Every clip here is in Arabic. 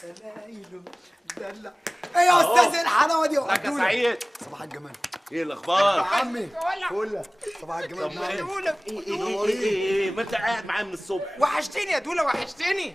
سلايله دلع إيه يا أستاذ الحلاوة دي؟ لك يا. سعيد. صباح الجمال. إيه يا الاخبار عمي فله صباح الجمال. طب ما إيه؟ نعم. إيه إيه إيه إيه ما أنت قاعد معايا من الصبح. وحشتني يا دولا وحشتني.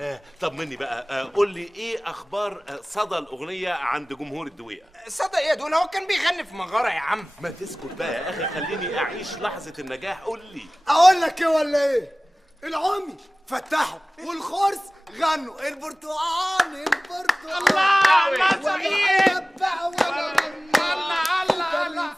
آه طب مني بقى. آه قول لي إيه أخبار آه صدى الأغنية عند جمهور الدويقة؟ صدق إيه يا دولا هو كان بيغني في مغاره يا عم. ما تسكت بقى يا أخي خليني أعيش لحظة النجاح. قول لي. أقول لك إيه ولا إيه؟ العمي فتحوا والخرس غنوا. البرتقال البرتقال. الله الله سعيد يبع ولا الله الله الله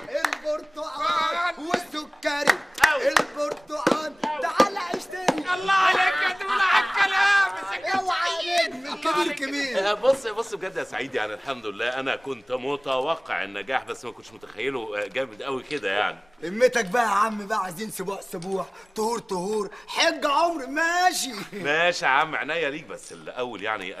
البرتقال والسكري. البرتقال تعال اشتري الله عليك يا دولا على الكلام اوعى من كبير. كبير. آه بص بص بجد يا سعيد يعني الحمد لله أنا كنت متوقع النجاح بس ما كنتش متخيله آه، جامد قوي كده يعني. همتك بقى يا عم بقى عايزين سبوع سبوع طهور طهور حج عمر ماشي. ماشي يا عم عينيا ليك بس الأول يعني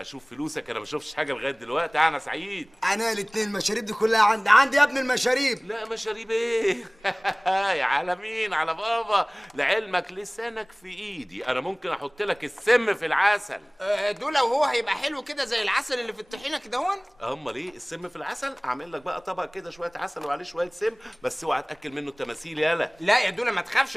أشوف فلوسك أنا ما شفتش حاجة لغاية دلوقتي أنا سعيد. أنا الاتنين المشاريب دي كلها عندي. عندي يا ابن المشاريب. لا مشاريب إيه؟ يا على مين على بابا لعلمك لسانك في إيدي. أنا ممكن أحط لك السم في العسل. آه، دولا وهو هيبقى حلو كده زي العسل اللي في الطحينة كده هون؟ امال إيه السم في العسل؟ أعمل لك بقى طبق كده شوية عسل وعليه شوية سم بس اوعى تأكل منه التماثيل يالا. لا يا دولا ما تخافش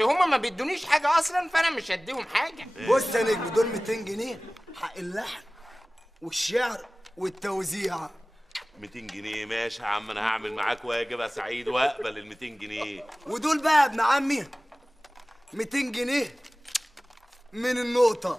هما ما بيدونيش حاجة أصلا فأنا مش هديهم حاجة. بص يا نجم دول 200 جنيه. حق اللحن والشعر والتوزيع. 200 جنيه ماشي يا عم أنا هعمل معاك واجب يا سعيد وأقبل ال 200 جنيه. ودول بقى يا ابن عمي 200 جنيه من النقطة.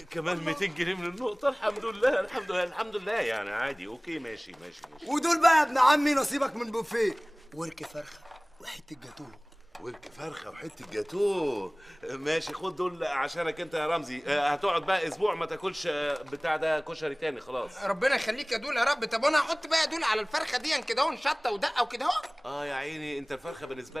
كمان 200 جنيه من النقطة الحمد لله الحمد لله الحمد لله يعني عادي أوكي ماشي ماشي ماشي. ودول بقى يا ابن عمي نصيبك من بوفيه. ورك فرخة وحتة جاتوه ورك فرخة وحتة جاتوه. ماشي خد دول عشانك انت يا رمزي. آه، هتقعد بقى أسبوع ما تاكلش آه، بتاع ده كشري تاني خلاص. ربنا يخليك يا دولا يا رب. طب أنا هحط بقى يا دولا على الفرخة دي كده هو شطه ودقة وكده اهو. آه يا عيني انت الفرخة بالنسبة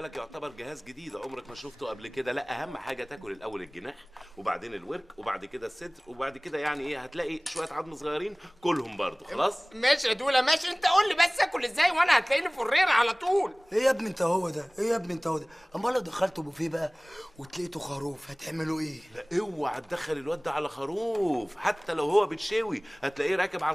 لك يعتبر جهاز جديد عمرك ما شفته قبل كده. لا أهم حاجة تاكل الأول الجناح وبعدين الورك وبعد كده الصدر وبعد كده يعني إيه هتلاقي شوية عظم صغيرين كلهم برضو خلاص. ماشي يا دولا ماشي. انت قول لي بس آكل إزاي وأنا هتلاقيني فريرة على طول. إيه يا ابني أنت هو ده؟ إيه يا ابني أنت هو ده؟ أمال لو دخلتوا بوفيه بقى وتلاقيته خروف هتعملوا إيه؟ لا اوعى تدخل الواد ده على خروف. حتى لو هو بتشوي هتلاقيه راكب على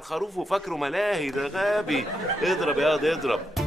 الخروف وفاكره ملاهي. ده غبي. اضرب يا واد اضرب.